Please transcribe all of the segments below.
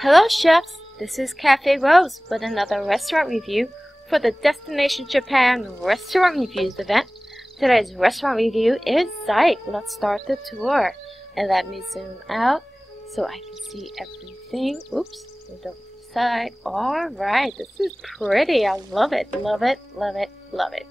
Hello chefs, this is Cafe Rose with another restaurant review for the Destination Japan Restaurant Reviews event. Today's restaurant review is Zeight. Let's start the tour. And let me zoom out so I can see everything. Oops, moved over to the side. Alright, this is pretty. I love it, love it, love it, love it.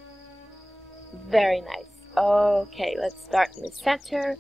Very nice. Okay, let's start in the center.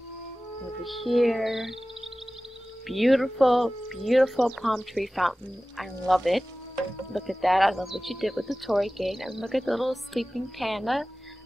Over here. Beautiful, beautiful palm tree fountain. I love it. Look at that. I love what you did with the Torii Gate. And look at the little sleeping panda.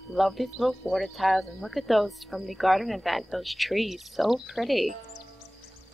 Love these little water tiles. And look at those from the garden event. Those trees. So pretty.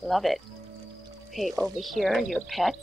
Love it. Okay, over here, your pets.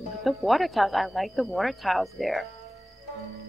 Look at the water tiles. I like the water tiles there.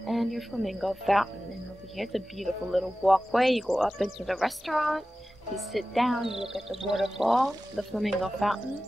And your flamingo fountain. And over here, it's a beautiful little walkway. You go up into the restaurant. You sit down, you look at the waterfall, the flamingo fountain,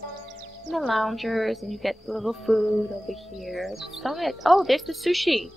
and the loungers, and you get a little food over here. So nice. Oh, there's the sushi.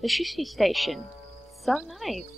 The sushi station. So nice.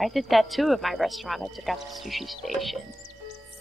I did that too at my restaurant. I took out the sushi station.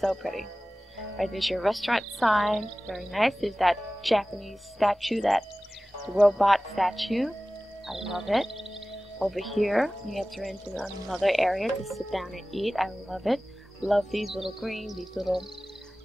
So pretty. Right, there's your restaurant sign. Very nice. There's that Japanese statue, that robot statue. I love it. Over here, you have to enter into another area to sit down and eat. I love it. Love these little green, these little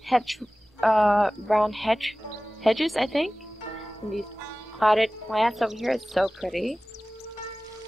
hedge, uh, brown hedge, hedges, I think. And these potted plants over here is so pretty.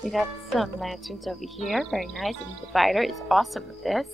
We got some lanterns over here, very nice. And the divider is awesome with this.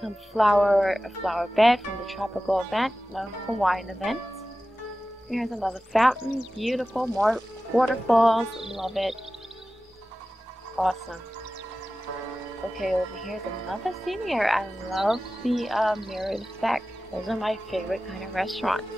Some flower, a flower bed from the tropical event, the Hawaiian event. Here's another fountain, beautiful, more waterfalls, love it awesome. Okay, over here scene here. I love the uh, mirrored effect. Those are my favorite kind of restaurants.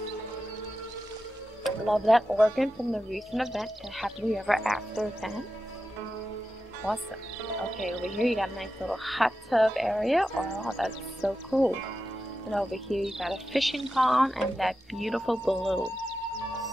Love that organ from the recent event, the Happily Ever After event. Awesome. Okay, over here you got a nice little hot tub area. Oh, that's so cool. And over here you got a fishing pond and that beautiful balloon.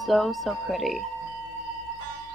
So, so pretty.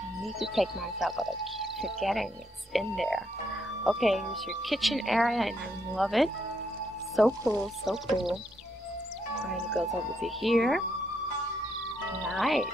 I need to take myself, I keep forgetting it's in there. Okay, here's your kitchen area, and I love it. So cool, so cool. Alright, it goes over to here. Nice.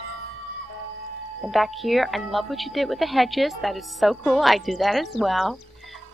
And back here, I love what you did with the hedges. That is so cool. I do that as well.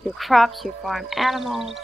Your crops, your farm animals,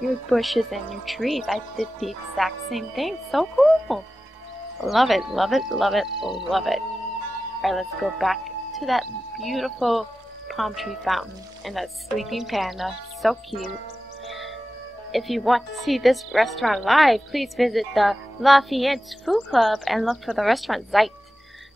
your bushes, and your trees. I did the exact same thing. So cool. Love it, love it, love it, love it. Alright, let's go back to that beautiful palm tree fountain and that sleeping panda. So cute. If you want to see this restaurant live, please visit the La Fenice Food Club and look for the restaurant Zeight.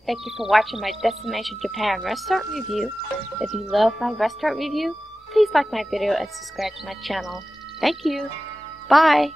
Thank you for watching my Destination Japan restaurant review. If you love my restaurant review, please like my video and subscribe to my channel. Thank you. Bye.